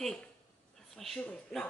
Hey, that's my shoelace. No.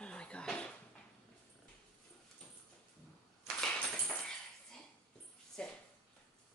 Oh my gosh. Sit. Sit.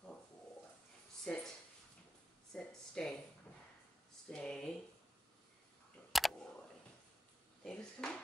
Oh boy. Sit. Sit. Stay. Stay. Good boy. Davis, come here.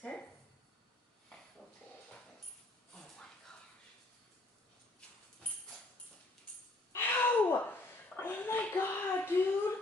Sit. Good boy. Oh my gosh. Ow! Oh my god, dude.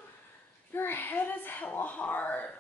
Your head is hella hard.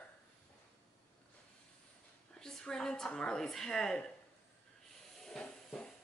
I just ran into Marley's head.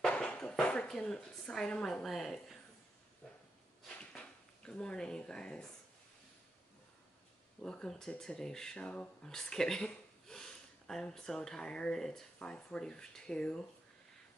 The freaking side of my leg. Good morning, you guys. Welcome to today's show. I'm just kidding. I'm so tired. It's 5.42.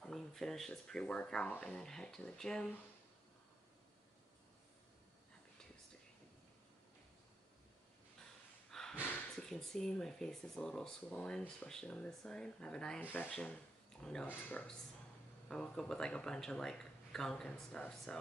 I need to finish this pre-workout and then head to the gym. Happy Tuesday. As you can see, my face is a little swollen, especially on this side. I have an eye infection. Oh, I know it's gross. I woke up with like a bunch of like gunk and stuff, so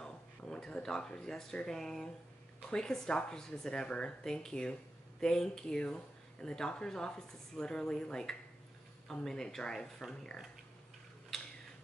I went to the doctor's yesterday. Quickest doctor's visit ever. Thank you. Thank you. And the doctor's office is literally like a minute drive from here.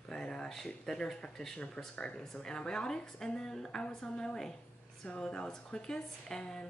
But uh, shoot, the nurse practitioner prescribed me some antibiotics and then I was on my way. So that was the quickest and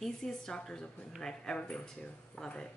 easiest doctor's appointment I've ever been to. Love it.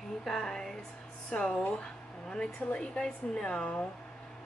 Hey guys, so I wanted to let you guys know,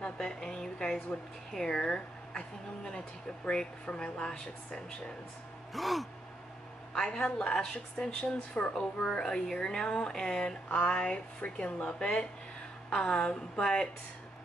not that any of you guys would care, I think I'm gonna take a break from my lash extensions. I've had lash extensions for over a year now and I freaking love it. Um, but,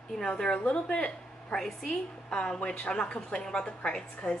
you know, they're a little bit pricey, uh, which I'm not complaining about the price because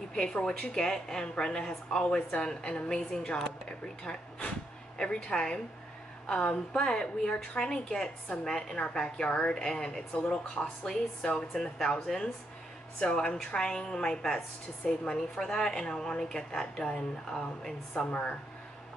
you pay for what you get and Brenda has always done an amazing job every time. every time. Um, but we are trying to get cement in our backyard and it's a little costly, so it's in the thousands. So I'm trying my best to save money for that and I want to get that done um, in summer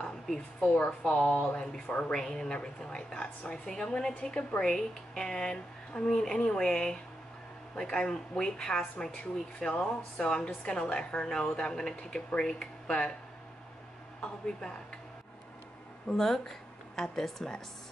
um, before fall and before rain and everything like that. So I think I'm going to take a break and I mean anyway, like I'm way past my two week fill so I'm just going to let her know that I'm going to take a break but I'll be back. Look at this mess.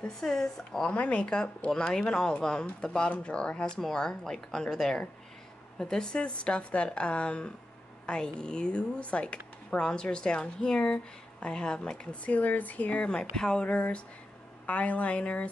This is all my makeup. Well, not even all of them. The bottom drawer has more, like under there. But this is stuff that um, I use, like bronzers down here. I have my concealers here, my powders, eyeliners,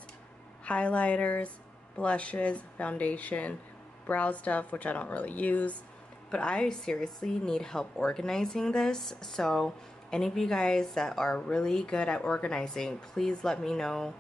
highlighters, blushes, foundation, brow stuff, which I don't really use. But I seriously need help organizing this. So any of you guys that are really good at organizing, please let me know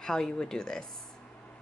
how you would do this.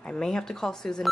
I may have to call Susan.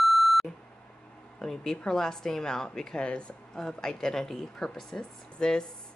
Let me beep her last name out because of identity purposes. This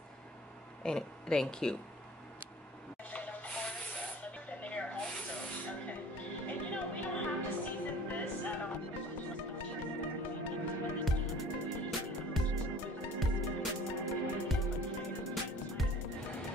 ain't it ain't cute.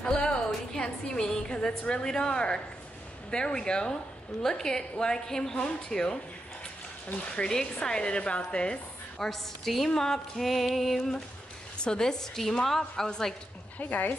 Hello, you can't see me because it's really dark. There we go. Look at what I came home to. I'm pretty excited about this. Our steam mop came. So this steam mop, I was like, hey guys,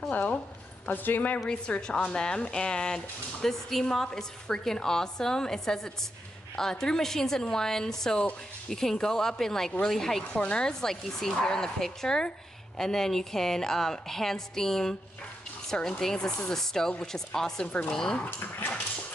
hello. I was doing my research on them and this steam mop is freaking awesome. It says it's uh, three machines in one, so you can go up in like really high corners like you see here in the picture and then you can um, hand steam certain things. This is a stove, which is awesome for me.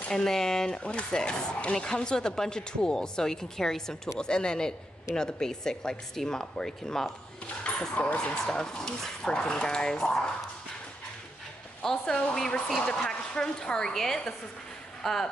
And then, what is this? And it comes with a bunch of tools, so you can carry some tools. And then it, you know, the basic like steam mop where you can mop the floors and stuff. These freaking guys. Also, we received a package from Target. This is, uh,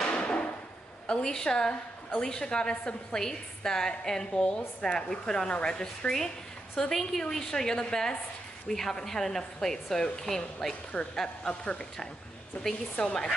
Alicia, Alicia got us some plates that and bowls that we put on our registry. So thank you, Alicia, you're the best. We haven't had enough plates, so it came like per at a perfect time. So thank you so much.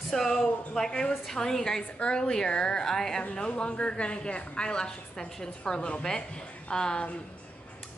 So like I was telling you guys earlier, I am no longer gonna get eyelash extensions for a little bit. Um,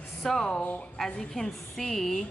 so as you can see,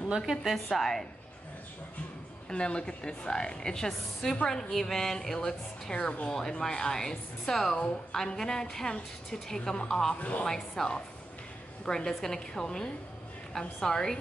look at this side and then look at this side. It's just super uneven. It looks terrible in my eyes. So I'm gonna attempt to take them off myself. Brenda's gonna kill me. I'm sorry,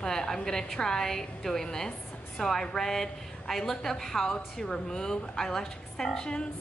but I'm gonna try doing this. So I read, I looked up how to remove eyelash extensions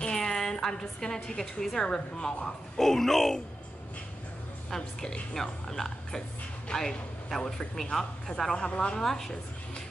and I'm just gonna take a tweezer and rip them all off. Oh no! I'm just kidding. No, I'm not, because I that would freak me out because I don't have a lot of lashes.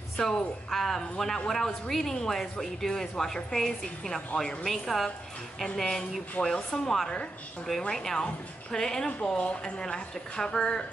So um, when I, what I was reading was what you do is wash your face, you clean up all your makeup, and then you boil some water. I'm doing right now. Put it in a bowl, and then I have to cover.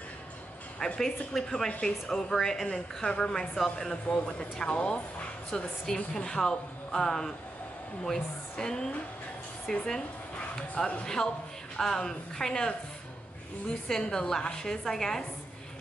I basically put my face over it and then cover myself in the bowl with a towel so the steam can help um, moisten, Susan, um, help um, kind of loosen the lashes, I guess.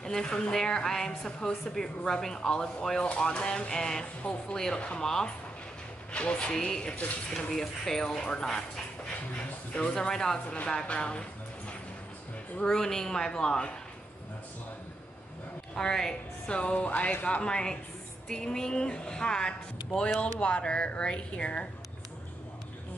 And then from there, I am supposed to be rubbing olive oil on them and hopefully it'll come off. We'll see if this is gonna be a fail or not. Those are my dogs in the background, ruining my vlog. All right, so I got my steaming hot boiled water right here.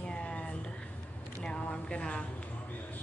And now I'm gonna,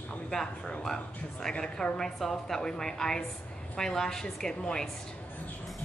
I'll be back for a while because I gotta cover myself. That way my eyes, my lashes get moist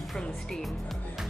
from the steam.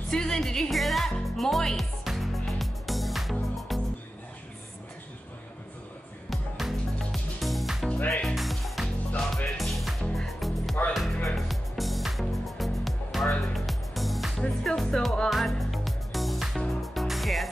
Susan, did you hear that? Moist.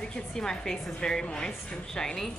You can see, my face is very moist and shiny.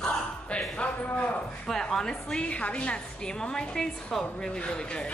Hey, knock it off. But honestly, having that steam on my face felt really, really good.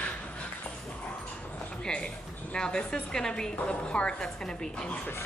Okay, now this is gonna be the part that's gonna be interesting.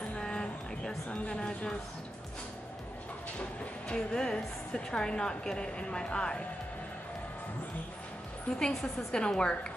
And then I guess I'm gonna just do this to try not get it in my eye. Who thinks this is gonna work?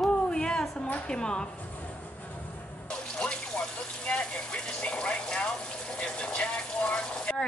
Oh yeah, some more came off. What you are looking at and witnessing right now is the Jaguar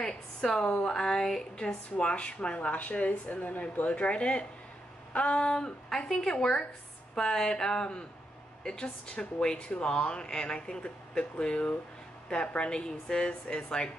All right, so I just washed my lashes and then I blow dried it. Um, I think it works, but um, it just took way too long, and I think the, the glue that Brenda uses is like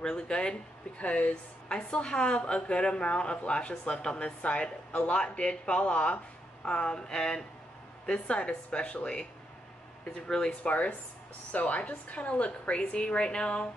really good because I still have a good amount of lashes left on this side. A lot did fall off, um, and this side especially is really sparse. So I just kind of look crazy right now.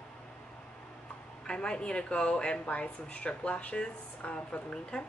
I might need to go and buy some strip lashes um, for the meantime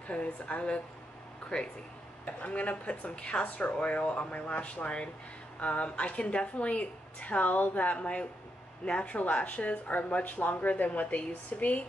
because I look crazy. I'm gonna put some castor oil on my lash line. Um, I can definitely tell that my natural lashes are much longer than what they used to be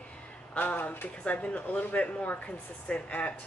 um, because I've been a little bit more consistent at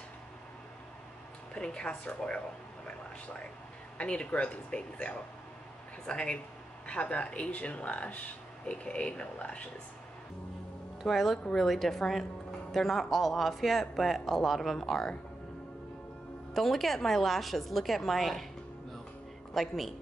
putting castor oil on my lash line. I need to grow these babies out because I have that Asian lash, aka no lashes. Do I look really different? They're not all off yet, but a lot of them are. Don't look at my lashes, look at my, No. like me.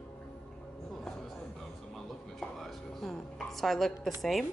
Oh, so it's not dogs. I'm not looking at your lashes. Hmm. So I look the same?